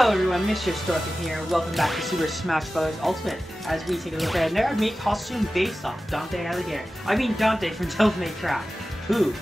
Hello everyone, Mr. Historican here. Welcome back to Super Smash Bros. Ultimate as we take a look at another May costume based off Dante Alighieri. I mean Dante from Devil May Cry. Who?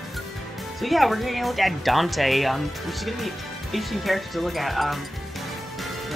So yeah, we're taking a look at Dante, um, which is to be an interesting character to look at. Um,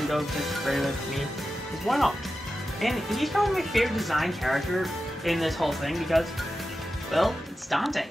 go just very with me. Is why not? And he's probably my favorite design character in this whole thing because, well, it's Dante.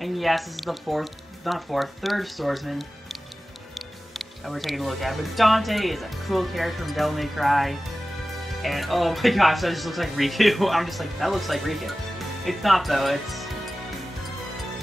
And yes, this is the fourth, not fourth, third swordsman that we're taking a look at. But Dante is a cool character from Devil May Cry. And oh my gosh, that just looks like Riku. I'm just like, that looks like Riku. It's not though, it's...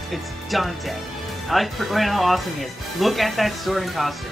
It's Dante. I like how awesome he is. Look at that sword and costume.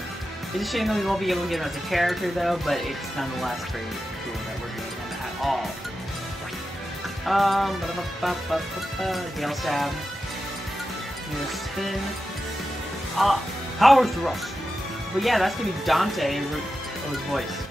It's a shame that we won't be able to get him as a character though, but it's nonetheless pretty cool that we're getting him at all. Um, ba -ba -ba -ba -ba -ba, Gale Stab. Spin. Ah, Power Thrust. But yeah, that's gonna be Dante oh, his voice.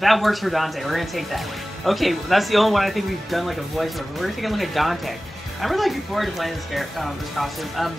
That works for Dante. We're gonna take that. Okay, that's the only one I think we've done like a voice over. We're gonna take a look at Dante. I'm really looking forward to playing this um, this costume. Um,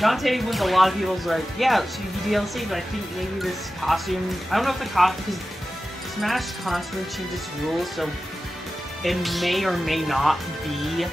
Dante was a lot of people's like, yeah, should be DLC, but I think maybe this costume. I don't know if the costume because Smash constantly changes rules, so it may or may not be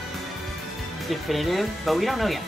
definitive, but we don't know yet.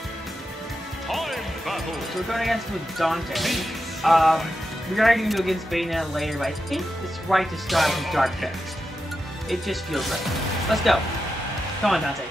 So we're going against with Dante. Um, we're going to go against Bayonetta later, but I think it's right to start with Dark Pit. It just feels right. Let's go. Come on, Dante.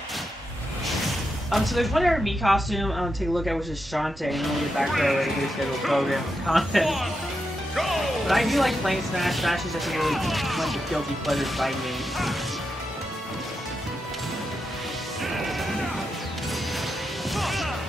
Um, so there's one other Mii costume I'm gonna take a look at, which is Shantae, and then we'll get back to our regular scheduled program content. But I do like playing Smash. Smash is just a really bunch of guilty pleasures by me.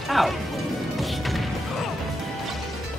Ow.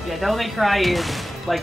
Yeah, Devil May Cry is like.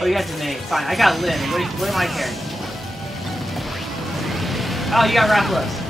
Oh, you got the Danae. Fine, I got Lyn. What, what am I carrying? Oh, you got Rathalos.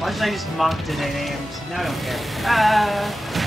Why should I just monk Danae names? Now I don't care. Ah.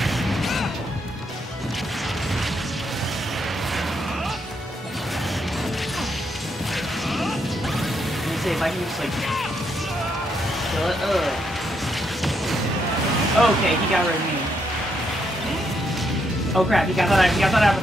Let me see I can just like. Ugh. Okay, he got rid of me. Oh crap, he got that out. He got that out.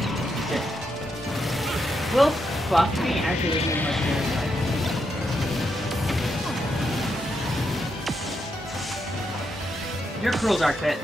Well, fuck me. Actually, not much here. You're cruel, Dark Pit.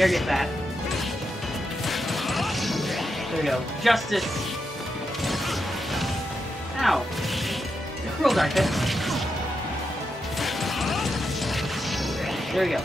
Dare get that. There we go. Justice! Ow! You're cruel, Dark Pit. There we go.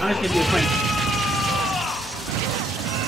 I'm just gonna do a Blink.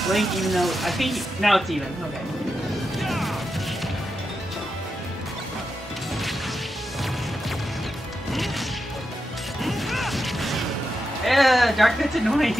Blink, even though I think now it's even. Okay. Eh, Dark Pit's annoying.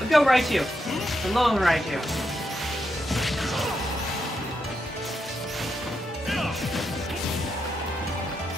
Let's go Raichu. Alolan Raichu.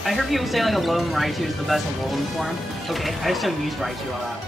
I heard people say like Alolan Raichu is the best Alolan form. Okay, I just don't use Raichu a lot.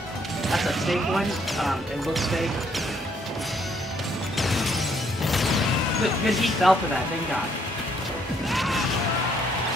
That's a fake one. Um, it looks fake. Because he fell for that, thank god.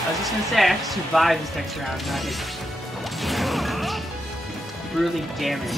I was just gonna say, I have to survive this next round, not get brutally damaged.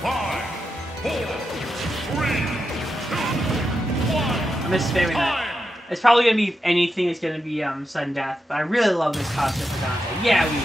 Five, four, three, two, one. I'm just spamming that. It's probably gonna be anything that's gonna be um sudden death, but I really love this costume for Dante. Yeah, we.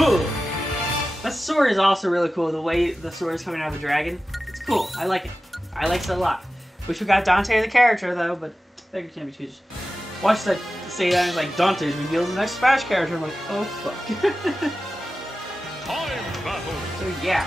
Ooh. That sword is also really cool. The way the sword is coming out of the dragon, it's cool. I like it. I like it a lot. Wish we got Dante the character though, but beggars can't be choosers. Watch that say that and it's like Dante's reveals the next Smash character. I'm like, oh fuck. Time battle. so yeah.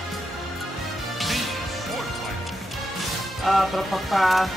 Uh, ba -ba -ba.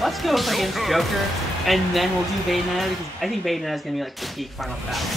Let's go up against Joker. and then we'll do Bayonetta because I think Bayonetta is gonna be like the peak final battle.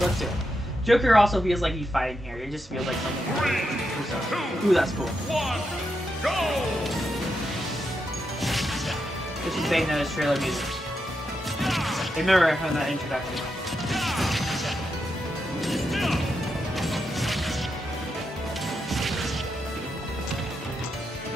Let's do it. Joker also feels like he's fighting here. It just feels like something. Three, Ooh, that's cool. one, go! This is Bayonetta's trailer music. Remember from that introduction.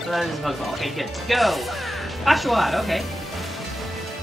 So that is a Pokeball. Okay, good. Go! Oshawott, okay.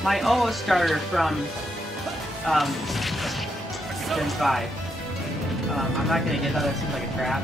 My O starter from um, Gen 5. Um, I'm not gonna get that, that seems like a trap.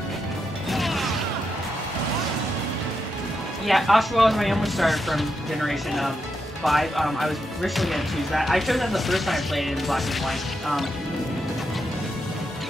Yeah, Oshawott was my almost starter from Generation um, 5. Um, I was originally gonna choose that. I chose that the first time I played it in Black and White. Um,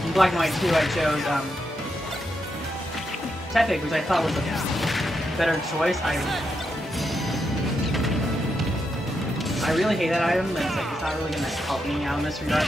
in Black and White 2, I chose um, Tepig, which I thought was a better choice. I I really hate that item, it's like it's not really gonna help me out in this regard.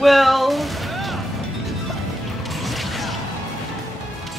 Will.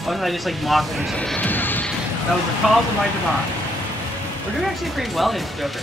Or did I just like mock him or something? That was the call for my divine. We're doing actually pretty well against Joker.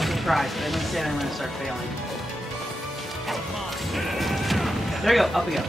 I'm surprised, but I didn't say I'm gonna start failing. There we go, up we go.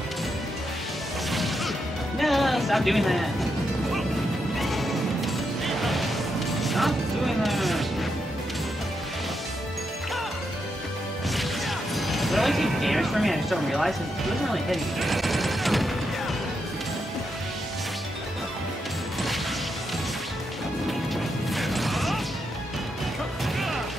No, stop doing that. I just don't realize it doesn't really hit me.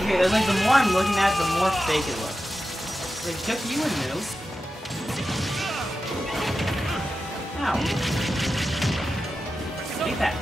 Okay, like the more I'm looking at, the more fake it looks. Like, took you and new. Ow. Take that.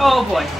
Oh boy.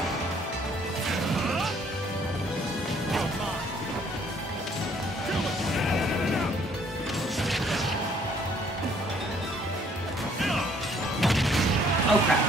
Oh crap.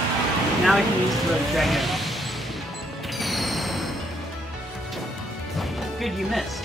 Now I can use the dragon. Good, you missed.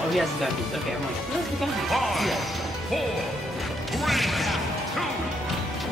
Oh, he has the gun piece. Okay, I'm like, where's the gun piece? Five, Yes. four, three, two,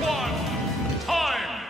one, time!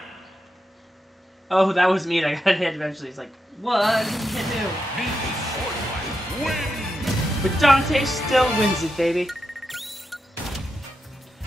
Oh, that was me. I got hit eventually. He's like, what? What did you do? Mii, Swordfight, win! But Dante still wins it, baby.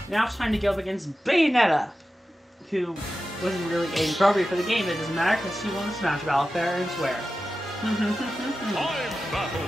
Now it's time to go up against Bayonetta, who wasn't really age appropriate for the game, but it doesn't matter because she won the Smash Battle fair and swear. Time battle!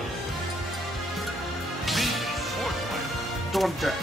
Mii, Swordfight, Storm Jerk.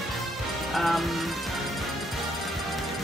Um,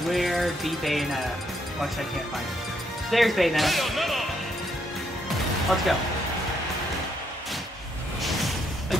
where be Bayonetta? Watch, I can't find it. There's Bayonetta. Bayonetta! Let's go.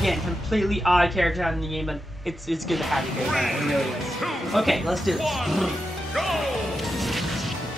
Again, completely odd character out in the game, but it's it's good to have you Bayonetta. It really is. Okay, let's do this.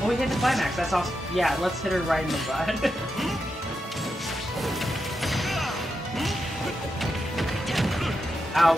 Oh, we hit the climax. That's awesome. Yeah, let's hit her right in the butt. Ow.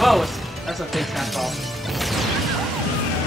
Whoa, that's a big smash ball.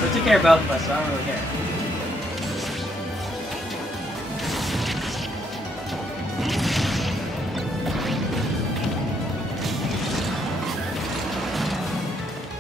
But it took care of both of us, so I don't really care.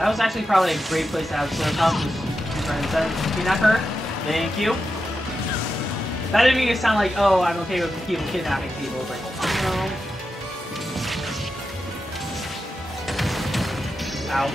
That was actually probably a great place to have Slurp House. Kidnap her. Thank you. That didn't mean to sound like, oh, I'm okay with people kidnapping people. Like, no. Ow.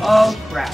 Oh, crap.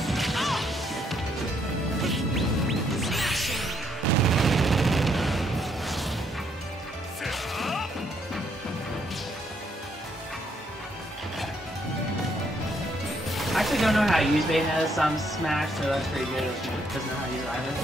Don't know how to use Bayonetta some Smash, so that's pretty good if she doesn't know how to use it either.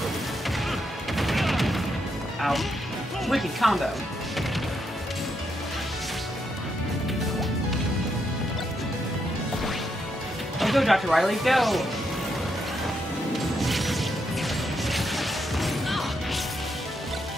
Ow. Wicked combo. Oh, go, Dr. Wily, go!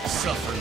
Suffer me.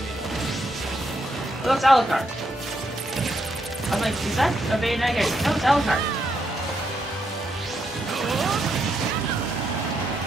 Oh, that's Alucard. I was like, is that a Bayonetta? No, it's Alucard.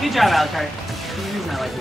Good job, Alucard. The reason I like you.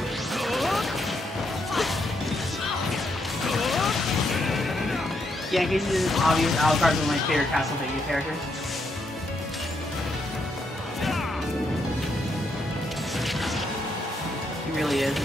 Yeah, in case it isn't obvious, Alucard's one of my favorite Castlevania characters. He really is.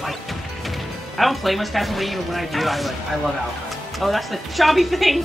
Like, I don't play much Castlevania, but when I do, I like I love Alucard. Oh, that's the chubby thing!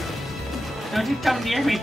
Don't you come near me!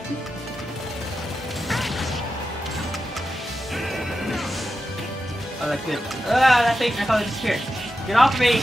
Oh, that's good. Ah, that thing, I thought it disappeared. Get off of me!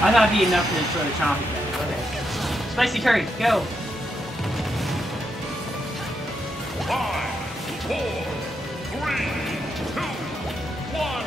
I thought it'd be enough to destroy the thing. Okay. Spicy curry, go! Five, four, three, two, one.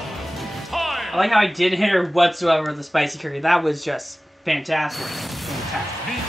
Time. I like how I didn't hit her whatsoever with the spicy curry. That was just fantastic. Fantastic.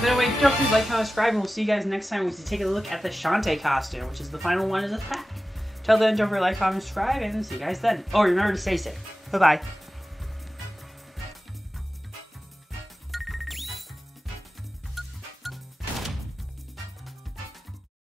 But anyway, don't forget to like, comment, subscribe, and we'll see you guys next time we take a look at the Shantae costume, which is the final one of the pack. Till then, don't forget to like, comment, subscribe, and see you guys then. Oh, remember to stay safe. Bye-bye.